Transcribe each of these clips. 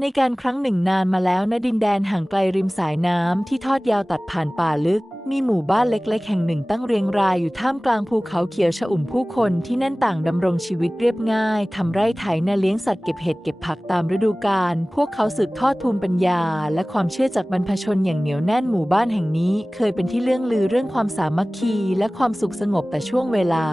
ในการครั้งหนึ่งนานมาแล้วณดินแดนห่างไกลริมสายน้ำที่ทอดยาวตัดผ่านป่าลึก มีหมู่บ้านเล็กๆ แห่งหนึ่งตั้งเรียงรายอยู่ท่ามกลางภูเขาเขียวชอุ่มผู้คนที่นั่นต่างดำรงชีวิตเรียบง่ายทำไร่ไถนาเลี้ยงสัตว์เก็บเห็ดเก็บผักตามฤดูกาลพวกเขาสืบทอดภูมิปัญญา และความเชื่อจากบรรพชนอย่างเหนียวแน่นหมู่บ้านแห่งนี้ เคยเป็นที่เรื่องลือเรื่องความสามัคคี และความสุขสงบแต่ช่วงเวลา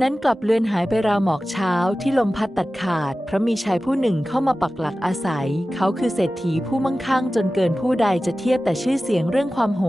นั้นกลับเลือนหายไปราวหมอกเช้าที่ลมพัดตัดขาด เพราะมีชายผู้หนึ่งเข้ามาปักหลักอาศัย เขาคือเศรษฐีผู้มั่งคั่งจนเกินผู้ใดจะเทียบแต่ชื่อเสียงเรื่องความโห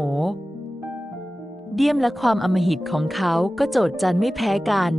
เดียมและความอมหิตของเขาก็โจดจันไม่แพ้กัน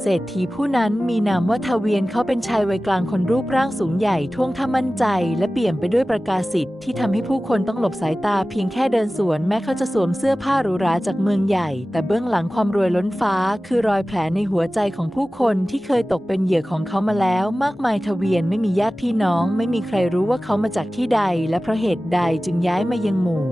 เศรษฐีผู้นั้นมีนามว่าทเวียนเขาเป็นชายวัยกลางคนรูปร่างสูงใหญ่ท่วงท่ามั่นใจ และเปี่ยมไปด้วยประกาศสิทธิ์ที่ทำให้ผู้คนต้องหลบสายตาเพียงแค่เดินสวนแม้เขาจะสวมเสื้อผ้าหรูหราจากเมืองใหญ่ แต่เบื้องหลังความรวยล้นฟ้า คือรอยแผลในหัวใจของผู้คนที่เคยตกเป็นเหยื่อของเขามาแล้ว มากมายทเวียนไม่มีญาติพี่น้อง ไม่มีใครรู้ว่าเขามาจากที่ใด และเพราะเหตุใดจึงย้ายมายังหมู่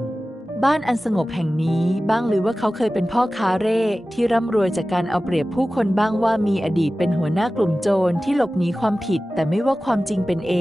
บ้านอันสงบแห่งนี้บ้างหรือว่าเขาเคยเป็นพ่อค้าเร่ที่ร่ำรวยจากการเอาเปรียบผู้คนบ้างว่ามีอดีตเป็นหัวหน้ากลุ่มโจรที่หลบหนีความผิด แต่ไม่ว่าความจริงเป็นเอ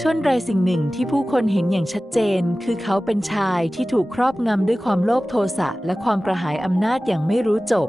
ชนไรสิ่งหนึ่งที่ผู้คนเห็นอย่างชัดเจน คือเขาเป็นชายที่ถูกครอบงำด้วยความโลภโทสะและความกระหายอำนาจอย่างไม่รู้จบ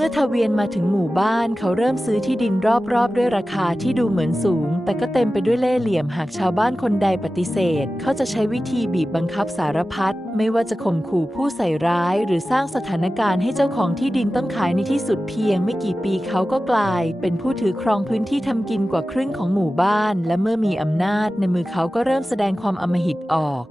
มื่อทเวียนมาถึงหมู่บ้านเขาเริ่มซื้อที่ดินรอบๆ ด้วยราคาที่ดูเหมือนสูง แต่ก็เต็มไปด้วยเล่ห์เหลี่ยมหากชาวบ้านคนใดปฏิเสธ เขาจะใช้วิธีบีบบังคับสารพัดไม่ว่าจะข่มขู่ผู้ใส่ร้าย หรือสร้างสถานการณ์ให้เจ้าของที่ดินต้องขายในที่สุดเพียง ไม่กี่ปีเขาก็กลาย เป็นผู้ถือครองพื้นที่ทำกินกว่าครึ่งของหมู่บ้าน และเมื่อมีอำนาจ ในมือเขาก็เริ่มแสดงความอำมหิตออก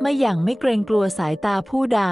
ไม่อย่างไม่เกรงกลัวสายตาผู้ใด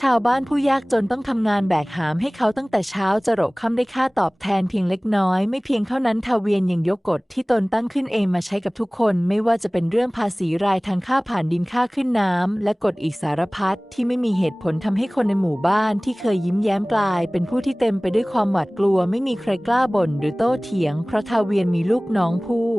ชาวบ้านผู้ยากจนต้องทำงานแบกหามให้เขาตั้งแต่เช้าจะโรค่ำได้ค่าตอบแทนเพียงเล็กน้อย ไม่เพียงเท่านั้นทาเวียนยังยกกฎที่ตนตั้งขึ้นเองมาใช้กับทุกคนไม่ว่าจะเป็นเรื่องภาษีรายทางค่าผ่านดินค่าขึ้นน้ำ และกฎอีกสารพัดที่ไม่มีเหตุผลทำให้คนในหมู่บ้านที่เคยยิ้มแย้มกลาย เป็นผู้ที่เต็มไปด้วยความหวาดกลัว ไม่มีใครกล้าบ่นหรือโต้เถียง เพราะทาเวียนมีลูกน้องผู้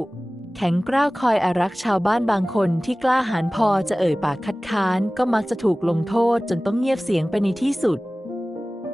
แข็งกร้าวคอยอารักชาวบ้านบางคนที่กล้าหาญพอจะเอ่ยปากคัดค้าน ก็มักจะถูกลงโทษจนต้องเงียบเสียงไปในที่สุด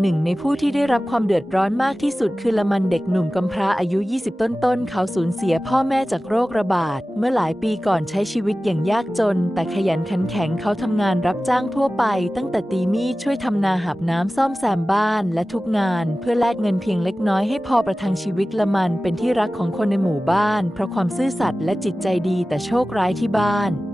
หนึ่งในผู้ที่ได้รับความเดือดร้อนมากที่สุดคือละมันเด็กหนุ่มกำพร้าอายุ 20 ต้นๆ เขาสูญเสียพ่อแม่จากโรคระบาด เมื่อหลายปีก่อนใช้ชีวิตอย่างยากจน แต่ขยันขันแข็งเขาทำงานรับจ้างทั่วไป ตั้งแต่ตีมีดช่วยทำนาหับน้ำซ่อมแซมบ้านและทุกงาน เพื่อแลกเงินเพียงเล็กน้อยให้พอประทังชีวิตละมันเป็นที่รักของคนในหมู่บ้าน เพราะความซื่อสัตย์และจิตใจดีแต่โชคร้ายที่บ้าน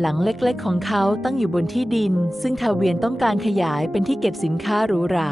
หลังเล็กๆ ของเขาตั้งอยู่บนที่ดิน ซึ่งทาเวียนต้องการขยายเป็นที่เก็บสินค้าหรูหรา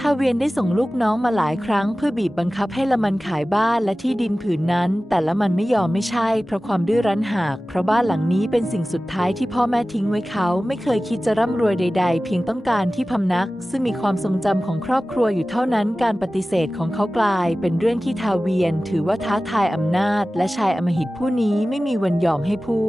ทาเวียนได้ส่งลูกน้องมาหลายครั้งเพื่อบีบบังคับให้ละมันขายบ้านและที่ดินผืนนั้น แต่ละมันไม่ยอมไม่ใช่ เพราะความดื้อรั้นหาก เพราะบ้านหลังนี้เป็นสิ่งสุดท้ายที่พ่อแม่ทิ้งไว้เขา ไม่เคยคิดจะร่ำรวยใด ๆ เพียงต้องการที่พำนัก ซึ่งมีความทรงจำของครอบครัวอยู่เท่านั้น การปฏิเสธของเขากลาย เป็นเรื่องที่ทาเวียน ถือว่าท้าทายอำนาจ และชายอมหิตผู้นี้ไม่มีวันยอมให้ผู้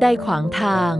ใดขวางทาง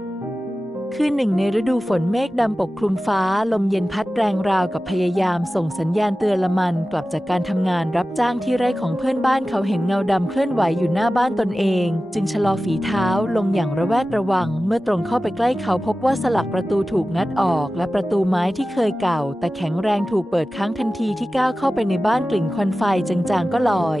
คือหนึ่งในฤดูฝนเมฆดำปกคลุมฟ้า ลมเย็นพัดแรงราวกับพยายามส่งสัญญาณเตือนละมัน กลับจากการทำงานรับจ้างที่ไร่ของเพื่อนบ้านเขาเห็นเงาดำเคลื่อนไหวอยู่หน้าบ้านตนเอง จึงชะลอฝีเท้าลงอย่างระแวดระวัง เมื่อตรงเข้าไปใกล้เขาพบว่าสลักประตูถูกงัดออก และประตูไม้ที่เคยเก่า แต่แข็งแรงถูกเปิดค้างทันทีที่ก้าวเข้าไปในบ้านกลิ่นควันไฟจางๆก็ลอย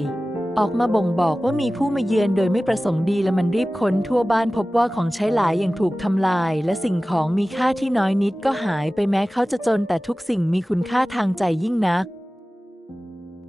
ออกมาบ่งบอกว่ามีผู้มาเยือนโดยไม่ประสงค์ดีและมันรีบค้นทั่วบ้านพบว่าของใช้หลายอย่างถูกทำลาย และสิ่งของมีค่าที่น้อยนิดก็หายไปแม้เขาจะจนแต่ทุกสิ่งมีคุณค่าทางใจยิ่งนัก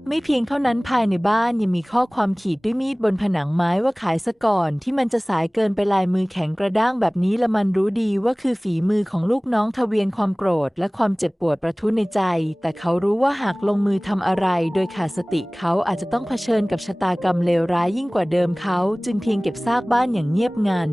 ไม่เพียงเท่านั้นภายในบ้านยังมีข้อความขีดด้วยมีดบนผนังไม้ว่าขายซะก่อนที่มันจะสายเกินไปลายมือแข็งกระด้างแบบนี้ละมันรู้ดีว่าคือฝีมือของลูกน้องทเวียนความโกรธและความเจ็บปวดประทุในใจ แต่เขารู้ว่าหากลงมือทำอะไร โดยขาดสติเขาอาจจะต้องเผชิญกับชะตากรรมเลวร้ายยิ่งกว่าเดิมเขา จึงเพียงเก็บซากบ้านอย่างเงียบงัน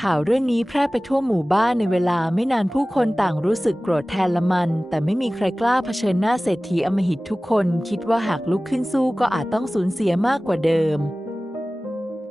ข่าวเรื่องนี้แพร่ไปทั่วหมู่บ้านในเวลาไม่นานผู้คนต่างรู้สึกโกรธแทนละมัน แต่ไม่มีใครกล้าเผชิญหน้าเศรษฐีอมหิตทุกคนคิดว่าหากลุกขึ้นสู้ก็อาจต้องสูญเสียมากกว่าเดิม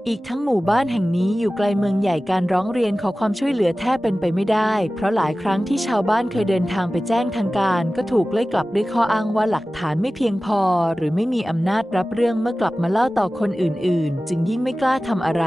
อีกทั้งหมู่บ้านแห่งนี้อยู่ไกลเมืองใหญ่การร้องเรียนขอความช่วยเหลือแทบเป็นไปไม่ได้ เพราะหลายครั้งที่ชาวบ้านเคยเดินทางไปแจ้งทางการ ก็ถูกไล่กลับด้วยข้ออ้างว่าหลักฐานไม่เพียงพอ หรือไม่มีอำนาจรับเรื่องเมื่อกลับมาเล่าต่อคนอื่น ๆ จึงยิ่งไม่กล้าทำอะไร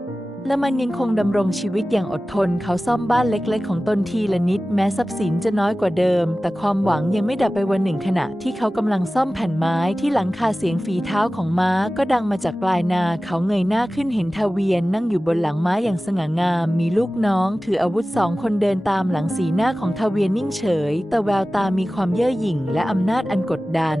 และมันยังคงดำรงชีวิตอย่างอดทน เขาซ่อมบ้านเล็กๆ ของตนทีละนิด แม้ทรัพย์สินจะน้อยกว่าเดิม แต่ความหวังยังไม่ดับไปวันหนึ่งขณะ ที่เขากำลังซ่อมแผ่นไม้ที่หลังคาเสียงฝีเท้าของม้า ก็ดังมาจากปลายนา เขาเงยหน้าขึ้นเห็นทาเวียนนั่งอยู่บนหลังม้าอย่างสง่างาม มีลูกน้อง ถืออาวุธสองคนเดินตามหลังสีหน้าของทาเวียนนิ่งเฉย แต่แววตามีความเย่อหยิ่ง และอำนาจอันกดดัน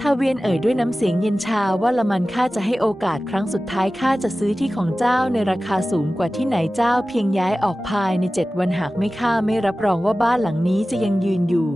ทาเวียนเอ่ยด้วยน้ำเสียงเย็นชาว่าละมันข้าจะให้โอกาสครั้งสุดท้ายข้าจะซื้อที่ของเจ้าในราคาสูงกว่าที่ไหนเจ้าเพียงย้ายออกภายในเจ็ดวันหากไม่ข้าไม่รับรองว่าบ้านหลังนี้จะยังยืนอยู่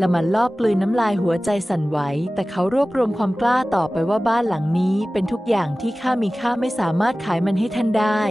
ละมันลอบกลืนน้ำลายหัวใจสั่นไหว แต่เขารวบรวมความกล้าต่อไปว่าบ้านหลังนี้เป็นทุกอย่างที่ข้ามีข้าไม่สามารถขายมันให้ท่านได้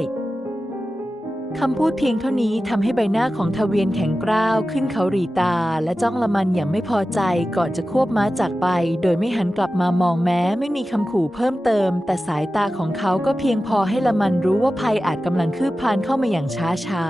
คำพูดเพียงเท่านี้ทำให้ใบหน้าของทเวียนแข็งกร้าวขึ้นเขาหรีตา และจ้องละมันอย่างไม่พอใจก่อนจะควบม้าจากไป โดยไม่หันกลับมามองแม้ไม่มีคำขู่เพิ่มเติม แต่สายตาของเขาก็เพียงพอให้ละมันรู้ว่าภัยอาจกำลังคืบคลานเข้ามาอย่างช้าช้า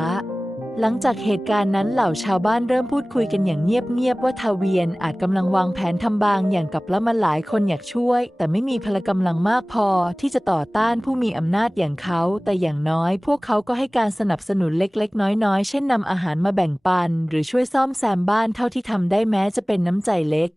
หลังจากเหตุการณ์นั้นเหล่าชาวบ้านเริ่มพูดคุยกันอย่างเงียบๆว่าทาเวียนอาจกำลังวางแผนทำบางอย่างกับละมันหลายคนอยากช่วย แต่ไม่มีพละกำลังมากพอที่จะต่อต้านผู้มีอำนาจอย่างเขา แต่อย่างน้อย พวกเขาก็ให้การสนับสนุนเล็กๆ น้อยๆ เช่นนำอาหารมาแบ่งปัน หรือช่วยซ่อมแซมบ้านเท่าที่ทำได้แม้จะเป็นน้ำใจเล็ก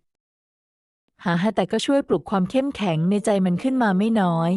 หาแต่ก็ช่วยปลุกความเข้มแข็งในใจมันขึ้นมาไม่น้อย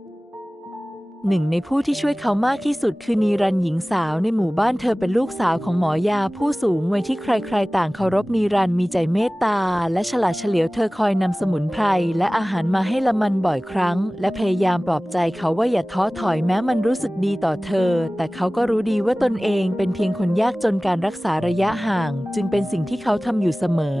หนึ่งในผู้ที่ช่วยเขามากที่สุดคือนีรันหญิงสาวในหมู่บ้านเธอเป็นลูกสาวของหมอยาผู้สูงวัยที่ใครๆ ต่างเคารพนีรันมีใจเมตตา และฉลาดเฉลียวเธอคอยนำสมุนไพรและอาหารมาให้ละมันบ่อยครั้ง และพยายามปลอบใจเขาว่าอย่าท้อถอยแม้มันรู้สึกดีต่อเธอ แต่เขาก็รู้ดีว่าตนเองเป็นเพียงคนยากจนการรักษาระยะห่าง จึงเป็นสิ่งที่เขาทำอยู่เสมอ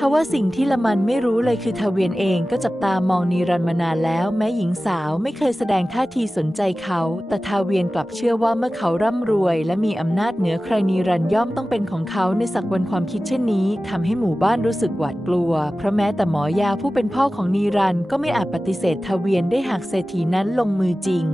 ทว่าสิ่งที่ละมันไม่รู้เลยคือทเวียนเองก็จับตามองนีรันมานานแล้ว แม้หญิงสาวไม่เคยแสดงท่าทีสนใจเขา แต่ทาเวียนกลับเชื่อว่าเมื่อเขาร่ำรวย และมีอำนาจเหนือใครนีรันย่อมต้องเป็นของเขาในสักวันความคิดเช่นนี้ทำให้หมู่บ้านรู้สึกหวาดกลัว เพราะแม้แต่หมอยาผู้เป็นพ่อของนีรันก็ไม่อาจปฏิเสธทเวียนได้หากเศรษฐีนั้นลงมือจริง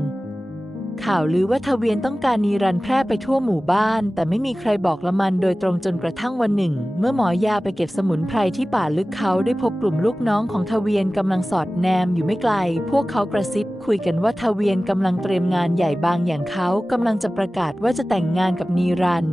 ข่าวลือว่าทเวียนต้องการนีรันแพร่ไปทั่วหมู่บ้าน แต่ไม่มีใครบอกละมันโดยตรงจนกระทั่งวันหนึ่ง เมื่อหมอยาไปเก็บสมุนไพรที่ป่าลึกเขาได้พบกลุ่มลูกน้องของทเวียนกำลังสอดแนมอยู่ไม่ไกล พวกเขากระซิบคุยกันว่าทเวียนกำลังเตรียมงานใหญ่บางอย่างเขากำลังจะประกาศว่าจะแต่งงานกับนีรัน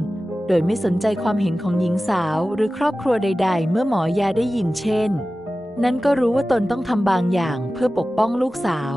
โดยไม่สนใจความเห็นของหญิงสาว หรือครอบครัวใด ๆ เมื่อหมอยาได้ยินเช่น นั้นก็รู้ว่าตนต้องทำบางอย่างเพื่อปกป้องลูกสาว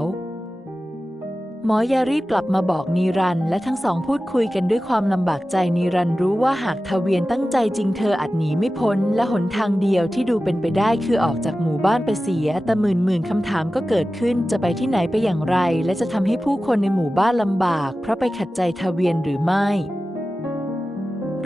หมอยารีบกลับมาบอกนีรัน และทั้งสองพูดคุยกันด้วยความลำบากใจนีรันรู้ว่าหากทเวียนตั้งใจจริงเธออาจหนีไม่พ้น และหนทางเดียวที่ดูเป็นไปได้คือออกจากหมู่บ้านไปเสีย แต่หมื่นหมื่นคำถามก็เกิดขึ้นจะไปที่ไหนไปอย่างไร และจะทำให้ผู้คนในหมู่บ้านลำบาก เพราะไปขัดใจทเวียนหรือไม่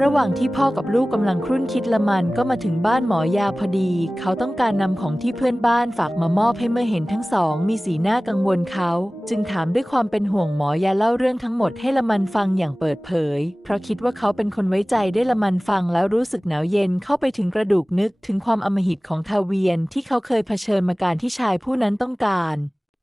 ระหว่างที่พ่อกับลูกกำลังครุ่นคิดละมันก็มาถึงบ้านหมอยาพอดี เขาต้องการนำของที่เพื่อนบ้านฝากมามอบให้เมื่อเห็นทั้งสอง มีสีหน้ากังวลเขา จึงถามด้วยความเป็นห่วงหมอยาเล่าเรื่องทั้งหมดให้ละมันฟังอย่างเปิดเผย เพราะคิดว่าเขาเป็นคนไว้ใจได้ละมันฟังแล้วรู้สึกหนาวเย็นเข้าไปถึงกระดูกนึกถึงความอำมหิตของทาเวียนที่เขาเคยเผชิญมาการที่ชายผู้นั้นต้องการ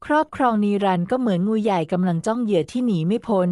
ครอบครองนีรันก็เหมือนงูใหญ่กำลังจ้องเหยื่อที่หนีไม่พ้น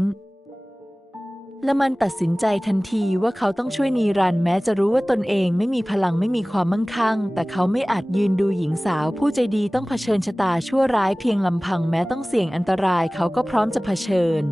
ละมันตัดสินใจทันทีว่าเขาต้องช่วยนีรันแม้จะรู้ว่าตนเองไม่มีพลังไม่มีความมั่งคั่ง แต่เขาไม่อาจยืนดูหญิงสาว ผู้ใจดีต้องเผชิญชะตาชั่วร้ายเพียงลำพังแม้ต้องเสี่ยงอันตรายเขาก็พร้อมจะเผชิญ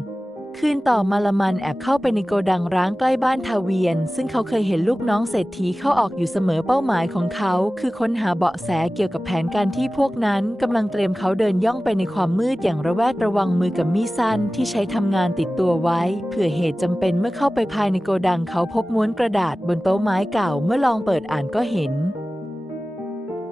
คืนต่อมาละมันแอบเข้าไปในโกดังร้างใกล้บ้านทาเวียน ซึ่งเขาเคยเห็นลูกน้องเศรษฐีเข้าออกอยู่เสมอเป้าหมายของเขา คือค้นหาเบาะแสเกี่ยวกับแผนการที่พวกนั้นกำลังเตรียมเขาเดินย่องไปในความมืดอย่างระแวดระวังมือกับมีดสั้นที่ใช้ทำงานติดตัวไว้ เผื่อเหตุจำเป็นเมื่อเข้าไปภายในโกดังเขาพบม้วนกระดาษบนโต๊ะไม้เก่าเมื่อลองเปิดอ่านก็เห็น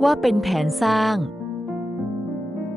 ว่าเป็นแผนสร้าง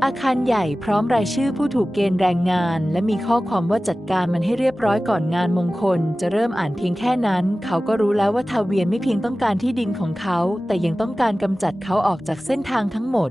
อาคารใหญ่พร้อมรายชื่อผู้ถูกเกณฑ์แรงงาน และมีข้อความว่าจัดการมันให้เรียบร้อยก่อนงานมงคล จะเริ่มอ่านเพียงแค่นั้น เขาก็รู้แล้วว่าทาเวียนไม่เพียงต้องการที่ดินของเขา แต่ยังต้องการกำจัดเขาออกจากเส้นทางทั้งหมด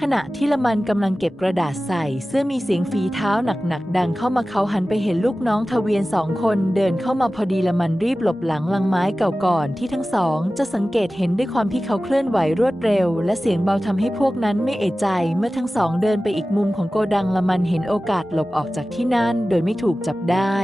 ขณะที่ละมันกำลังเก็บกระดาษใส่ เสื้อมีเสียงฝีเท้าหนักๆ ดังเข้ามาเขาหันไปเห็นลูกน้องทเวียนสองคนเดินเข้ามาพอดีละมันรีบหลบหลังลังไม้เก่าก่อนที่ทั้งสอง จะสังเกตเห็นด้วยความที่เขาเคลื่อนไหวรวดเร็ว และเสียงเบาทำให้พวกนั้นไม่เอะใจ เมื่อทั้งสองเดินไปอีกมุมของโกดังละมันเห็นโอกาสหลบออกจากที่นั่น โดยไม่ถูกจับได้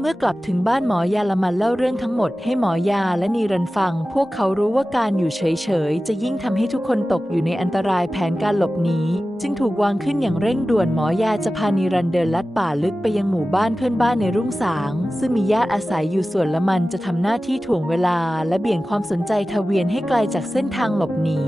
เมื่อกลับถึงบ้านหมอยาละมันเล่าเรื่องทั้งหมดให้หมอยาและนีรันฟัง พวกเขารู้ว่าการอยู่เฉยๆ จะยิ่งทำให้ทุกคนตกอยู่ในอันตรายแผนการหลบหนีจึงถูกวางขึ้นอย่างเร่งด่วนหมอยาจะพานีรันเดินลัดป่าลึกไปยังหมู่บ้านเพื่อนบ้านในรุ่งสาง ซึ่งมีญาติอาศัยอยู่ส่วนละมันจะทำหน้าที่ถ่วงเวลา และเบี่ยงความสนใจทเวียนให้ไกลจากเส้นทางหลบหนี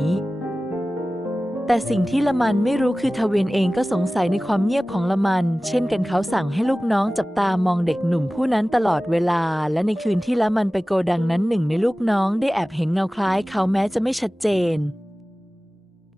แต่สิ่งที่ละมันไม่รู้คือทเวียนเองก็สงสัยในความเงียบของละมัน เช่นกันเขาสั่งให้ลูกน้องจับตามองเด็กหนุ่มผู้นั้นตลอดเวลา และในคืนที่ละมันไปโกดังนั้นหนึ่งในลูกน้องได้แอบเห็นเงาคล้ายเขาแม้จะไม่ชัดเจน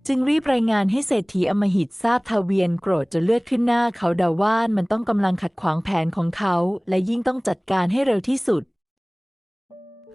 จึงรีบรายงานให้เศรษฐีอมหิตทราบทเวียนโกรธจนเลือดขึ้นหน้าเขาเดาว่ามันต้องกำลังขัดขวางแผนของเขา และยิ่งต้องจัดการให้เร็วที่สุด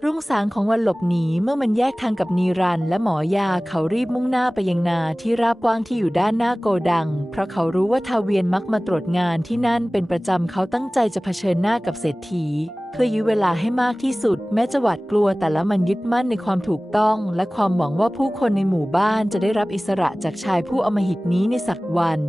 รุ่งสางของวันหลบหนีเมื่อมันแยกทางกับนีรันและหมอยาเขารีบมุ่งหน้าไปยังนาที่ราบกว้างที่อยู่ด้านหน้าโกดัง เพราะเขารู้ว่าทาเวียนมักมาตรวจงานที่นั่นเป็นประจำเขาตั้งใจจะเผชิญหน้ากับเศรษฐี เพื่อยื้อเวลาให้มากที่สุด แม้จะหวาดกลัวแต่ละมันยึดมั่นในความถูกต้อง และความหวังว่าผู้คนในหมู่บ้านจะได้รับอิสระจากชายผู้อมหิตนี้ในสักวัน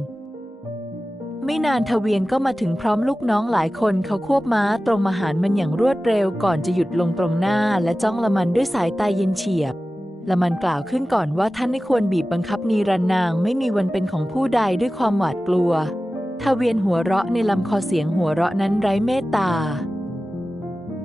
ไม่นานทเวียนก็มาถึงพร้อมลูกน้องหลายคนเขาควบม้าตรงมาหารมันอย่างรวดเร็วก่อนจะหยุดลงตรงหน้าและจ้องละมันด้วยสายตาเย็นเฉียบละมันกล่าวขึ้นก่อนว่าท่านไม่ควรบีบบังคับนีรันนางไม่มีวันเป็นของผู้ใดด้วยความหวาดกลัวทเวียนหัวเราะในลำคอเสียงหัวเราะนั้นไร้เมตตา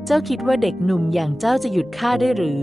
เจ้าคิดว่าเด็กหนุ่มอย่างเจ้าจะหยุดข้าได้หรือ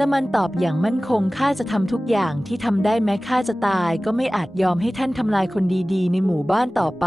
ละมันตอบอย่างมั่นคงข้าจะทำทุกอย่างที่ทำได้แม้ข้าจะตายก็ไม่อาจยอมให้ท่านทำลายคนดีๆ ในหมู่บ้านต่อไป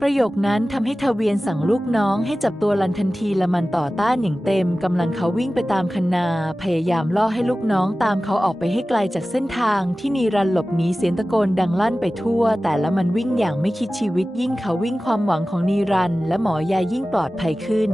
ประโยคนั้นทำให้ทเวียนสั่งลูกน้องให้จับตัวลันทันทีละมันต่อต้านอย่างเต็มกำลังเขาวิ่งไปตามคันนา พยายามล่อให้ลูกน้องตามเขาออกไปให้ไกลจากเส้นทางที่นีรันหลบหนีเสียงตะโกนดังลั่นไปทั่ว แต่ละมันวิ่งอย่างไม่คิดชีวิตยิ่งเขาวิ่งความหวังของนีรัน และหมอยายิ่งปลอดภัยขึ้น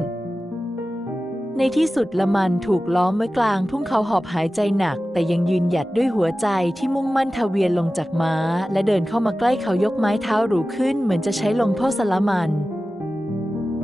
ในที่สุดละมันถูกล้อมไว้กลางทุ่งเขาหอบหายใจหนัก แต่ยังยืนหยัดด้วยหัวใจที่มุ่งมั่นทะเวียนลงจากม้า และเดินเข้ามาใกล้เขายกไม้เท้าหรูขึ้นเหมือนจะใช้ลงโทษสละมัน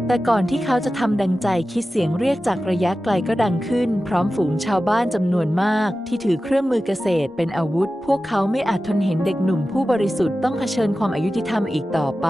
แต่ก่อนที่เขาจะทำดังใจคิดเสียงเรียกจากระยะไกลก็ดังขึ้น พร้อมฝูงชาวบ้านจำนวนมาก ที่ถือเครื่องมือเกษตรเป็นอาวุธ พวกเขาไม่อาจทนเห็นเด็กหนุ่มผู้บริสุทธิ์ต้องเผชิญความอายุติธรรมอีกต่อไป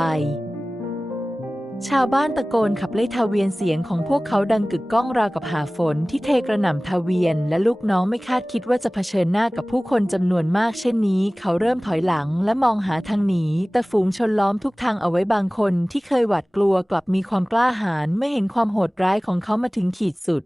ชาวบ้านตะโกนขับไล่ทาเวียนเสียงของพวกเขาดังกึกก้องราวกับหาฝนที่เทกระหน่ำทาเวียน และลูกน้องไม่คาดคิดว่าจะเผชิญหน้ากับผู้คนจำนวนมากเช่นนี้ เขาเริ่มถอยหลังและมองหาทางหนีแต่ฝูงชนล้อมทุกทางเอาไว้บางคนที่เคยหวาดกลัวกลับมีความกล้าหาญไม่เห็นความโหดร้ายของเขามาถึงขีดสุด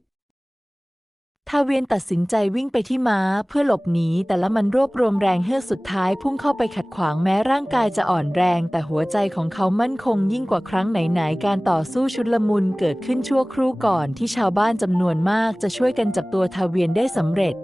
ทาเวียนตัดสินใจวิ่งไปที่ม้าเพื่อหลบหนีแต่ละมันรวบรวมแรงเฮือกสุดท้ายพุ่งเข้าไปขัดขวางแม้ร่างกายจะอ่อนแรง แต่หัวใจของเขามั่นคงยิ่งกว่าครั้งไหนๆ การต่อสู้ชุดละมุนเกิดขึ้นชั่วครู่ก่อนที่ชาวบ้านจำนวนมากจะช่วยกันจับตัวทาเวียนได้สำเร็จ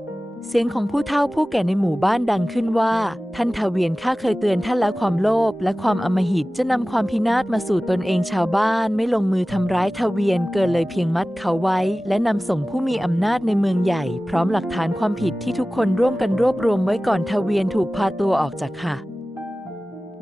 เสียงของผู้เฒ่าผู้แก่ในหมู่บ้านดังขึ้นว่า ท่านทาเวียนข้าเคยเตือนท่านแล้วความโลภและความอมหิตจะนำความพินาศมาสู่ตนเองชาวบ้านไม่ลงมือทำร้ายทาเวียนเกินเลยเพียงมัดเขาไว้ และนำส่งผู้มีอำนาจในเมืองใหญ่ พร้อมหลักฐานความผิดที่ทุกคนร่วมกันรวบรวมไว้ก่อนทาเวียนถูกพาตัวออกจากค่ะ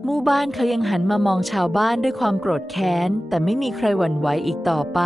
หมู่บ้านเขายังหันมามองชาวบ้านด้วยความโกรธแค้น แต่ไม่มีใครหวั่นไหวอีกต่อไป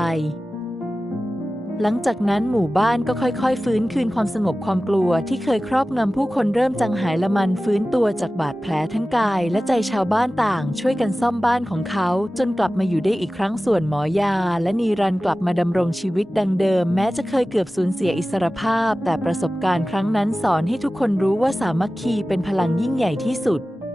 หลังจากนั้นหมู่บ้านก็ค่อยๆ ฟื้นคืนความสงบความกลัวที่เคยครอบงำผู้คนเริ่มจางหายละมันฟื้นตัวจากบาดแผลทั้งกาย และใจชาวบ้านต่าง ช่วยกันซ่อมบ้านของเขา จนกลับมาอยู่ได้อีกครั้งส่วนหมอยา และนีรันกลับมาดำรงชีวิตดังเดิม แม้จะเคยเกือบสูญเสียอิสรภาพ แต่ประสบการณ์ครั้งนั้นสอนให้ทุกคนรู้ว่าสามัคคีเป็นพลังยิ่งใหญ่ที่สุด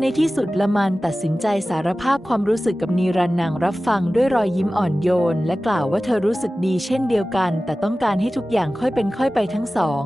ในที่สุดละมันตัดสินใจสารภาพความรู้สึกกับนีรันนางรับฟังด้วยรอยยิ้มอ่อนโยน และกล่าวว่าเธอรู้สึกดีเช่นเดียวกัน แต่ต้องการให้ทุกอย่างค่อยเป็นค่อยไปทั้งสอง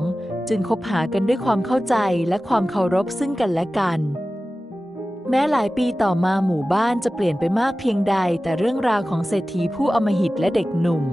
จึงคบหากันด้วยความเข้าใจและความเคารพซึ่งกันและกัน แม้หลายปีต่อมาหมู่บ้านจะเปลี่ยนไปมากเพียงใด แต่เรื่องราวของเศรษฐีผู้อมหิตและเด็กหนุ่ม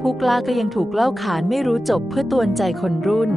ผู้กล้าก็ยังถูกเล่าขานไม่รู้จบเพื่อตวนใจคนรุ่น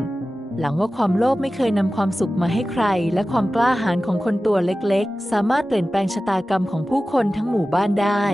หลังว่าความโลภไม่เคยนำความสุขมาให้ใคร และความกล้าหาญของคนตัวเล็กๆ สามารถเปลี่ยนแปลงชะตากรรมของผู้คนทั้งหมู่บ้านได้